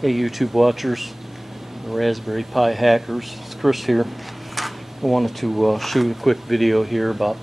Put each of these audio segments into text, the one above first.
Hey YouTube watchers, Raspberry Pi hackers, it's Chris here. I wanted to uh, shoot a quick video here about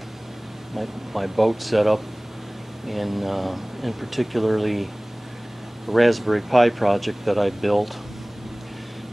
my, my boat setup and uh, in particularly the Raspberry Pi project that I built.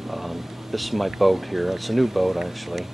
Um, this is my boat here, it's a new boat actually,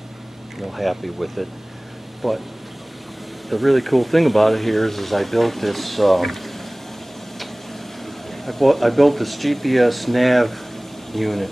real happy with it. But the really cool thing about it here is, is I built this um, I, bought, I built this GPS nav unit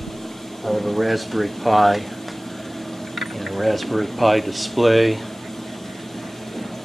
out of a Raspberry Pi and a Raspberry Pi display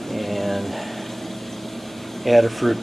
and Adafruit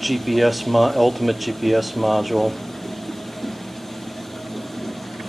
GPS mo Ultimate GPS module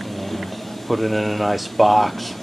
and put it in a nice box.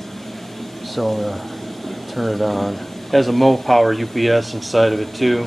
So uh, turn it on. It has a MoPower UPS inside of it too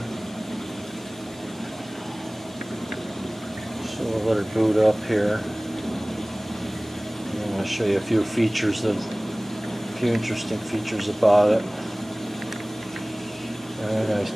let her boot up here. I'm going to show you a few features of, a few interesting features about it. Alright,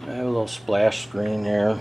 I have a little splash screen here.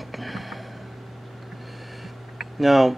Now,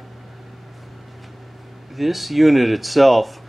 this unit itself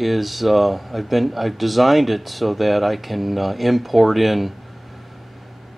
is uh, I've been I've designed it so that I can uh, import in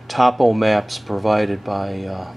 topo maps provided by uh,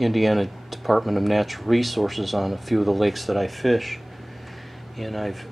Indiana Department of Natural Resources on a few of the lakes that I fish. And I've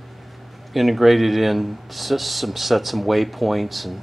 integrated in some set some waypoints and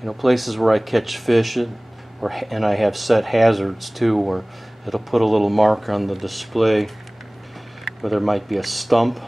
you know places where I catch fish and, or and I have set hazards too where it'll put a little marker on the display where there might be a stump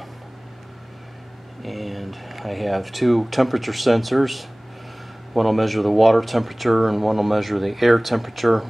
and I have two temperature sensors. One will measure the water temperature and one will measure the air temperature.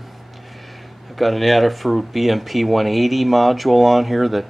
I've got an Adafruit BMP 180 module on here that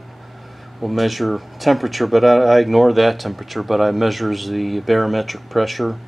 will measure temperature but I, I ignore that temperature but I measures the barometric pressure.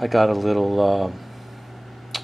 I got a little uh,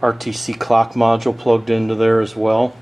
RTC clock module plugged into there as well.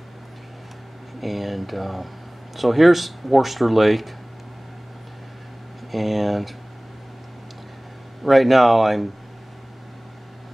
And uh, so here's Worster Lake and right now I'm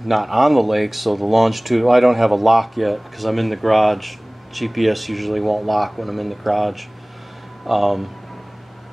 not on the lake so the longitude I don't have a lock yet because I'm in the garage. GPS usually won't lock when I'm in the garage. Um,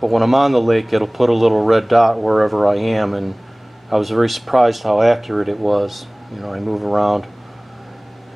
but when I'm on the lake it'll put a little red dot wherever I am and I was very surprised how accurate it was. You know I move around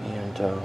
and uh,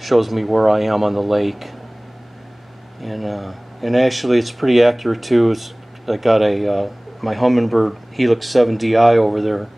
shows me where I am on the lake. And uh, and actually it's pretty accurate too. It's, I got a uh, my Humminbird Helix 7DI over there.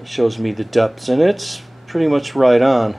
It shows me the depths and it's pretty much right on.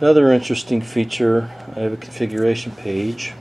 Another interesting feature, I have a configuration page.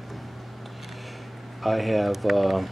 I have uh,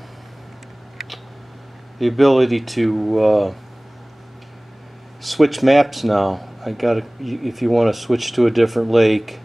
the ability to uh, switch maps now. I got if you want to switch to a different lake,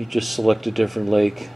you just select a different lake.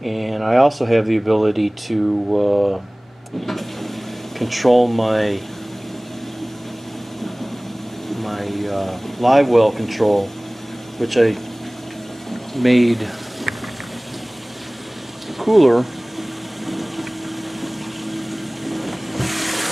And I also have the ability to uh, control my my uh, live well control which I made cooler.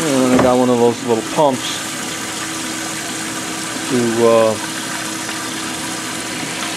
And I got one of those little pumps to uh,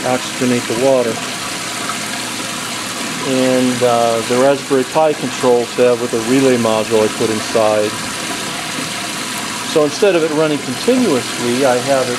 oxygenate the water. And uh, the Raspberry Pi controls that with a relay module I put inside. So instead of it running continuously, I have it,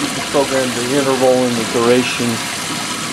you can program the interval and the duration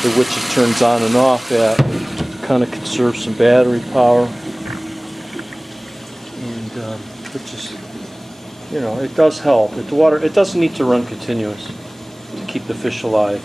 to which it turns on and off at to kind of conserve some battery power. And um, which is, you know, it does help. It, the water, it doesn't need to run continuous to keep the fish alive.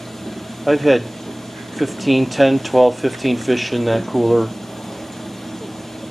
I've had 15, 10, 12, 15 fish in that cooler,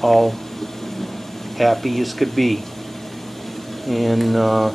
all happy as could be. And uh,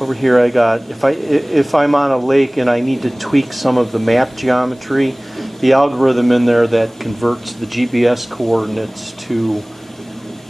over here I got, if, I, if I'm on a lake and I need to tweak some of the map geometry, the algorithm in there that converts the GPS coordinates to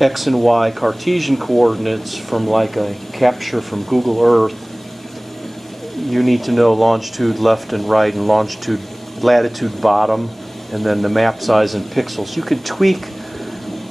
X and Y Cartesian coordinates from like a capture from Google Earth you need to know longitude left and right and longitude latitude bottom and then the map size in pixels. You can tweak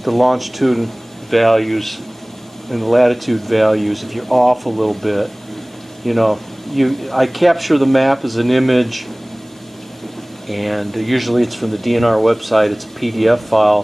the longitude values and the latitude values, if you're off a little bit, you know, you I capture the map as an image, and usually it's from the DNR website. It's a PDF file.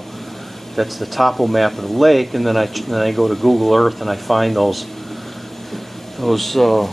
That's the topo map of the lake, and then I then I go to Google Earth and I find those those uh,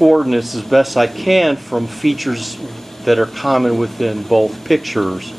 coordinates as best I can from features that are common within both pictures.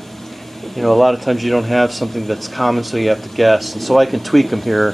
You know, a lot of times you don't have something that's common, so you have to guess. And so I can tweak them here,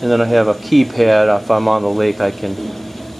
and then I have a keypad. If I'm on the lake, I can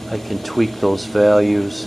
I can tweak those values.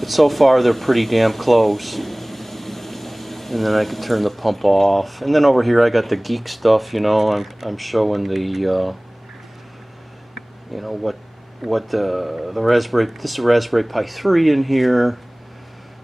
But so far, they're pretty damn close. And then I can turn the pump off. And then over here, I got the geek stuff. You know, I'm I'm showing the uh, you know what what the the Raspberry this is a Raspberry Pi 3 in here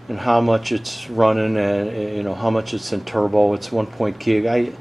and how much it's running and you know how much it's in turbo. It's 1 point gig. I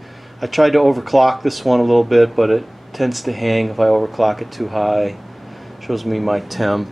I tried to overclock this one a little bit but it tends to hang if I overclock it too high. Shows me my temp.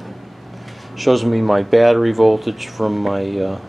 Shows me my battery voltage from my uh,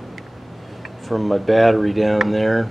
from my battery down there.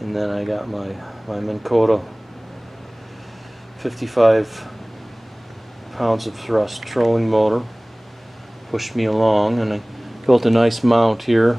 And then I got my my Minn Kota 55 pounds of thrust trolling motor pushed me along and I built a nice mount here.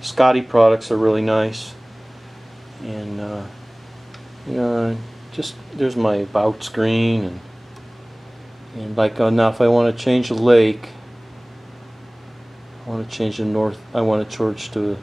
Scotty products are really nice. And uh, you know just there's my about screen and and like uh, now if I want to change the lake I want to change the north I want to charge to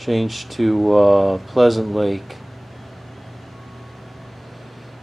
change to uh, Pleasant Lake.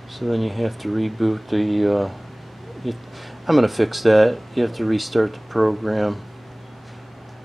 So then you have to reboot the uh, I'm gonna fix that. You have to restart the program.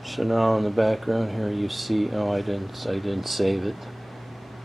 So now in the background here you see oh I didn't I didn't save it.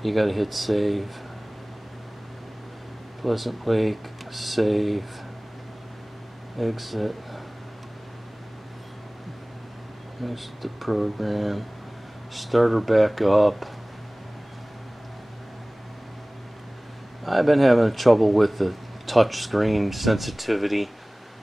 You gotta hit save. Pleasant Lake save. Exit. There's the program. Starter back up. I've been having trouble with the touch screen sensitivity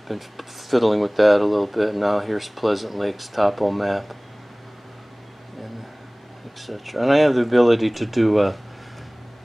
been fiddling with that a little bit. And now here's Pleasant Lake's topo map and etc and I have the ability to do a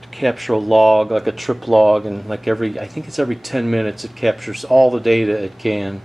to capture a log like a trip log and like every I think it's every 10 minutes it captures all the data it can.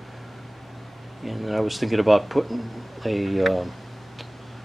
And I was thinking about putting a um,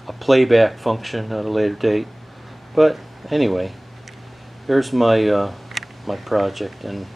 a playback function at a later date. But anyway here's my uh, my project and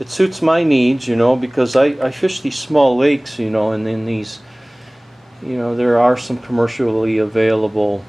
it suits my needs, you know, because I, I fish these small lakes, you know, and then these, you know, there are some commercially available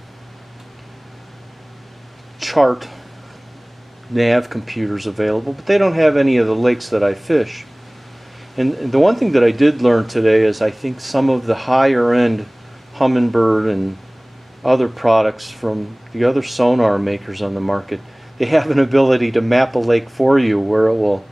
chart nav computers available, but they don't have any of the lakes that I fish. And the one thing that I did learn today is I think some of the higher end Humminbird and other products from the other sonar makers on the market, they have an ability to map a lake for you where it will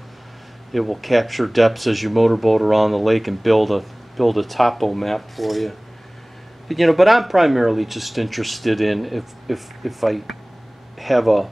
it will capture depths as you motorboat around the lake and build a build a topo map for you. But, you know, but I'm primarily just interested in if if if I have a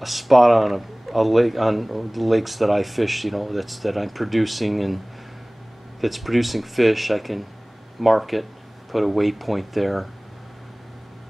a spot on a, a lake on the lakes that I fish, you know, that's that I'm producing and that's producing fish, I can mark it, put a waypoint there.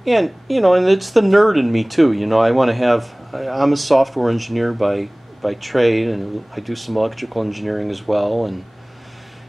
And you know, and it's the nerd in me too. You know, I want to have. I, I'm a software engineer by by trade, and I do some electrical engineering as well, and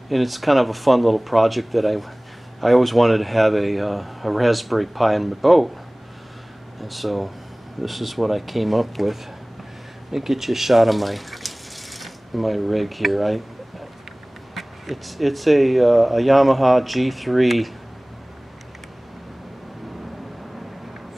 and it's kind of a fun little project that I I always wanted to have a uh, a Raspberry Pi in my boat, and so this is what I came up with. Let me get you a shot of my my rig here. I it's it's a uh, a Yamaha G3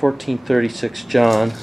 1436 Jon.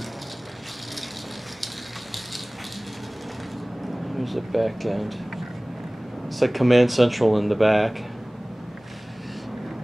The back end. It's like Command Central in the back.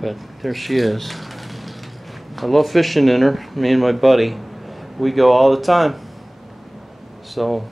But there she is. I love fishing in her, me and my buddy. We go all the time. So,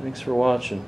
thanks for watching.